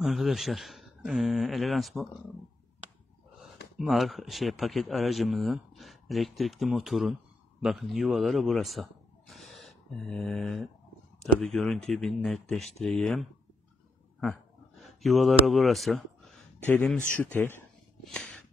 Arkadaşlar, eee Elegans mo- mark şey paket aracımızın elektrikli motorun bakın yuvaları burası. Eee tabi görüntüyü bir netleştireyim. Heh. Yuvaları burası. Telimiz şu tel.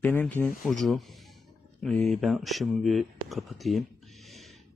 Benimkinin ucu eee, ben ışığımı bir kapatayım.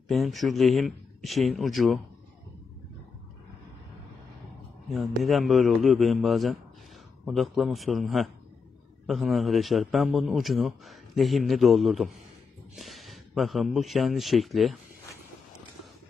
Benim şu lehim şeyin ucu ya neden böyle oluyor benim bazen odaklama sorunu. ha. Bakın arkadaşlar ben bunun ucunu lehimle doldurdum. Bakın bu kendi şekli.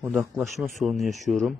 Odaklaşma sorunu yaşıyorum.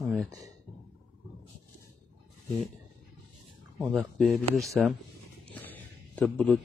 Evet. Bir odaklayabilirsem tabi bu da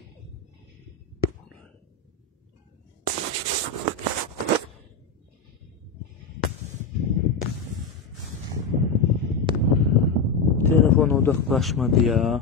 telefon odaklaşmadı ya.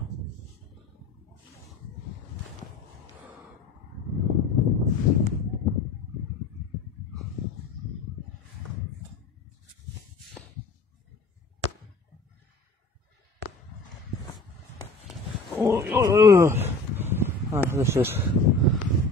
Arkadaşlar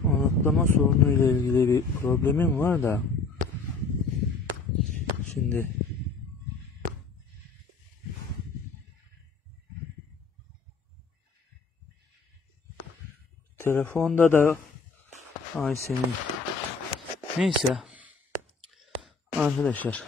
odaklama sorunu ile ilgili bir problemim var da şimdi telefonda da ay senin. Neyse. Arkadaşlar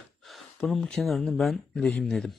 bunun bu kenarını ben lehimledim.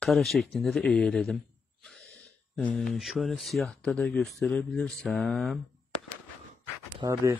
Kare şeklinde de eğeledim. Ee, şöyle siyahta da gösterebilirsem. Tabi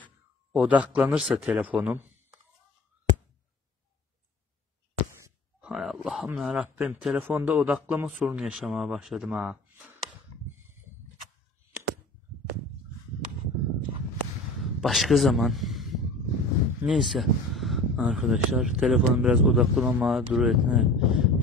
odaklanırsa telefonum. Hay Allah'ım ya Rabbim telefonda odaklama sorunu yaşamaya başladım ha başka zaman. Neyse. Arkadaşlar telefonun biraz odaklama mağduriyetine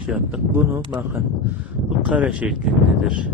şey yaptık. Bunu bakın bu kare şeklindedir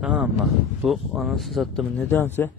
tamam mı? Bu anası sattığımı nedense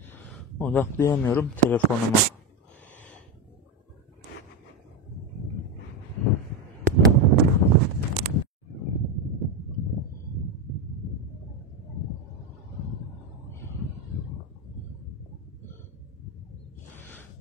odaklayamıyorum telefonuma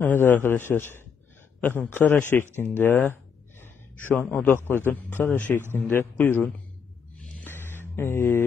Evet arkadaşlar. Bakın kare şeklinde şu an odakladım. Kare şeklinde buyurun. Ee,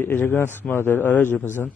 elegans model aracımızın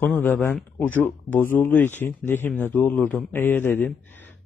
bunu da ben ucu bozulduğu için lehimle doldurdum, eğeledim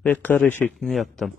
ve kare şeklini yaptım.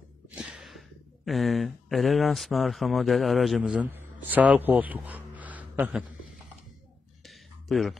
Ee, elegans marka model aracımızın sağ koltuk. Bakın. Buyurun.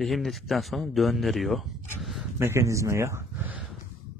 Lehimledikten sonra döndürüyor mekanizmaya.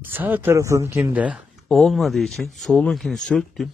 Sağ tarafınkinde olmadığı için solunkini söktüm.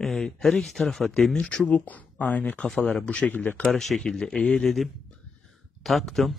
Ee, her iki tarafa demir çubuk aynı kafalara bu şekilde kare şekilde eğeledim. Taktım.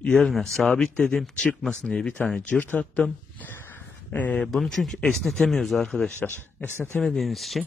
Yerine sabitledim. Çıkmasın diye bir tane cırt attım. Ee, bunu çünkü esnetemiyoruz arkadaşlar. Esnetemediğimiz için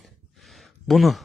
bunu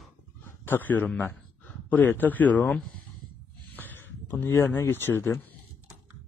takıyorum ben. Buraya takıyorum. Bunu yerine geçirdim.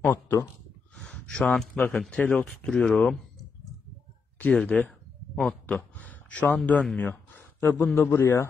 Ottu. Şu an bakın tele oturtuyorum. Girdi. Ottu. Şu an dönmüyor. Ve bunu da buraya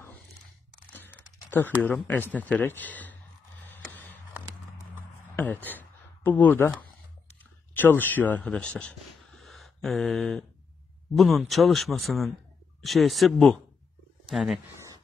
takıyorum esneterek. Evet. Bu burada çalışıyor arkadaşlar. Ee, bunun çalışmasının şeysi bu. Yani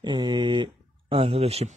ee, arkadaşım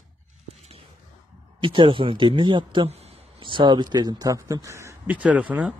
bir tarafını demir yaptım. Sabitledim taktım. Bir tarafını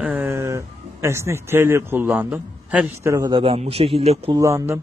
ee, esnek teli kullandım. Her iki tarafa da ben bu şekilde kullandım.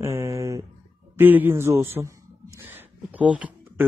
Ee, bilginiz olsun. Koltuk e,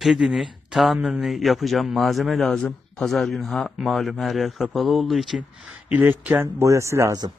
pedini, tamirini yapacağım. Malzeme lazım. Pazar günü ha, malum her yer kapalı olduğu için iletken boyası lazım.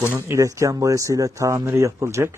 Bunun iletken boyasıyla tamiri yapılacak.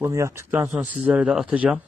Bunu yaptıktan sonra sizlere de atacağım.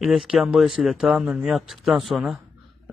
İletken boyasıyla tamirini yaptıktan sonra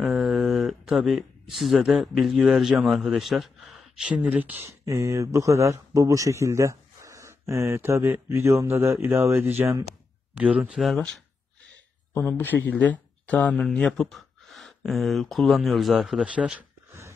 e, tabi size de bilgi vereceğim arkadaşlar. Şimdilik e, bu kadar. Bu bu şekilde. E, tabi videomda da ilave edeceğim görüntüler var. Bunu bu şekilde tamirini yapıp e, kullanıyoruz arkadaşlar.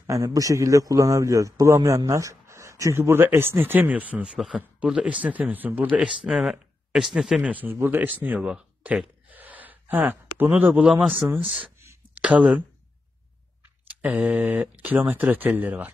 Yani bu şekilde kullanabiliyoruz. Bulamayanlar çünkü burada esnetemiyorsunuz bakın. Burada esnetemiyorsunuz. Burada esneme esnetemiyorsunuz. Burada esniyor bak tel. Ha, bunu da bulamazsınız. Kalın eee, kilometre telleri var.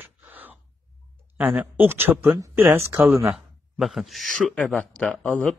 Yani o çapın biraz kalına. Bakın şu ebatta alıp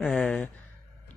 eee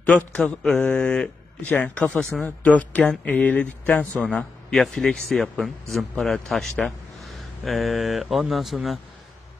dört kaf, eee, yani kafasını dörtgen eğiledikten sonra ya flexi yapın zımpara taşla Eee, ondan sonra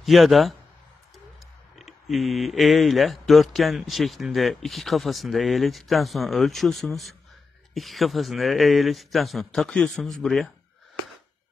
ya da E ile dörtgen şeklinde iki kafasını da sonra ölçüyorsunuz. İki kafasını eğiledikten sonra takıyorsunuz buraya.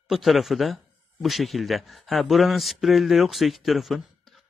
Bu tarafı da bu şekilde. Ha buranın spirali de yoksa iki tarafın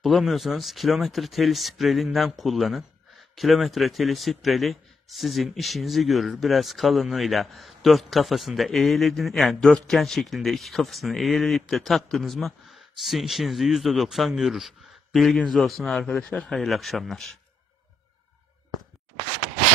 bulamıyorsanız kilometre teli spiralinden kullanın. Kilometre teli spirali sizin işinizi görür. Biraz kalınlığıyla dört kafasında eğiledin yani dörtgen şeklinde iki kafasını eğileyip de taktınız mı sizin işinizi yüzde doksan görür. Bilginiz olsun arkadaşlar. Hayırlı akşamlar.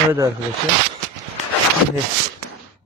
Evet arkadaşlar. Şimdi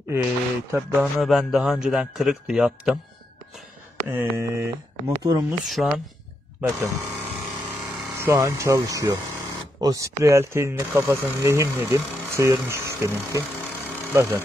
eee tabi ben onu ben daha önceden kırıktı yaptım. Eee, motorumuz şu an bakın şu an çalışıyor. O spiral telini kafasını lehimledim. Sıyırmış işte deminki. Bakın.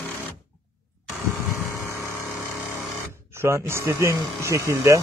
Şu an istediğim şekilde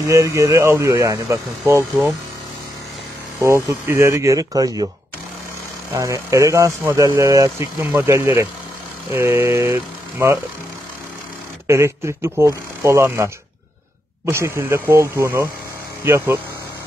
ileri geri alıyor yani. Bakın koltuğum koltuk ileri geri kayıyor. Yani elegans modelleri veya Signum modelleri eee, ma- elektrikli koltuk olanlar. Bu şekilde koltuğunu yapıp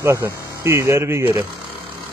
bakın bir ileri bir geri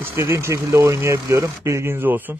istediğim şekilde oynayabiliyorum bilginiz olsun.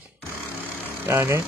Yani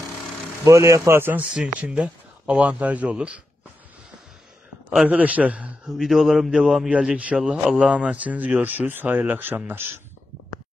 böyle yaparsanız sizin için de avantajlı olur. Arkadaşlar videolarım devamı gelecek inşallah. Allah'a emanetsiniz. Görüşürüz. Hayırlı akşamlar